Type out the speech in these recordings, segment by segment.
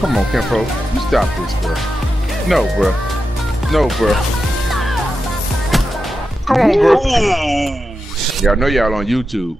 Come on, Kenpo. You stop this, bro. No, bro. No, bro. Alright. Bro. Y'all know y'all on YouTube.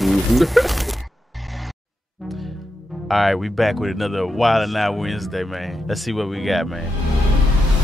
All right, we back with another Wild and Out Wednesday, man. Let's see what we got, man.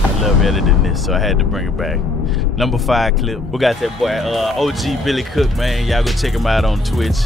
I love editing this, so I had to bring it back. Number five clip. We got that boy, uh, OG Billy Cook, man. Y'all go check him out on Twitch.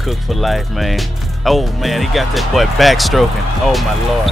Cook for life, man. Oh man, he got that boy backstroking. Oh my lord.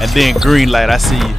And then green light, I see you.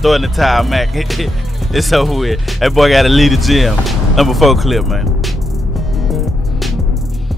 Throw in the towel, Mac. it's so with. That boy got to lead the gym. Number four clip, man.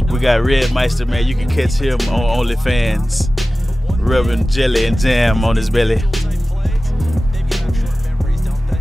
We got Red Meister, man. You can catch him on OnlyFans. Rubbing jelly and jam on his belly.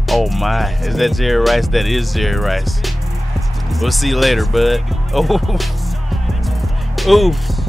Oh my, is that Jerry Rice? That is Jerry Rice. We'll see you later, bud. Oh, oof.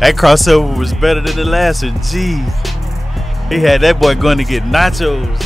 That crossover was better than the last one. Jeez. He had that boy going to get nachos.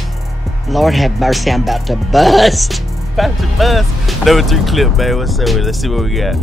Lord have mercy, I'm about to bust. About to bust. Number three clip, man. What's up? Let's see what we got.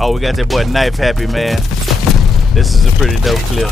Oh, we got that boy Knife Happy, man. This is a pretty dope clip.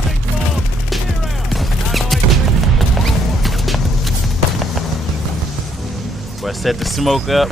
Boy, set the smoke up.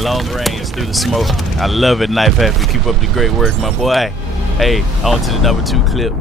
Long range through the smoke. I love it, Knife Happy. Keep up the great work, my boy. Hey, on to the number two clip.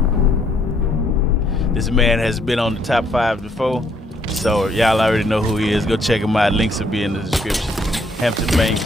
This man has been on the top five before. So y'all already know who he is. Go check him out. Links will be in the description. Hampton Banks.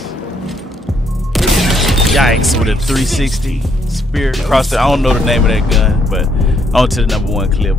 Yikes with a 360 spear across the I don't know the name of that gun, but on to the number one clip.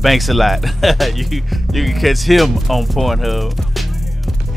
Banks a lot. you you can catch him on Pornhub.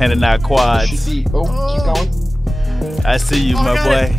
Handing out quads. Oh, keep going. I see you, my boy.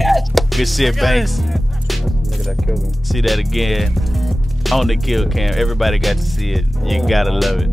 Good shit, Banks. Look at that kill. See that again on the kill cam. Everybody got to see it. You gotta love it.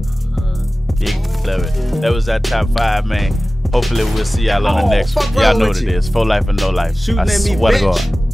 You love it. That was our top five, man. Hopefully we'll see y'all on the Oh, next fuck one. Y'all know what it you? is. For life and no life. Shooting I at me, swear to bitch. God.